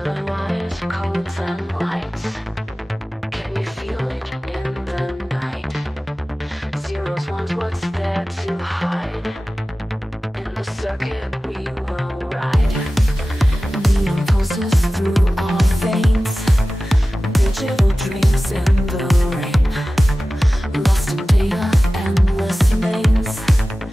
And lights. Can you feel it in the night? Zeros, ones, what's there to hide? In the circuit we will ride. Neon pulses through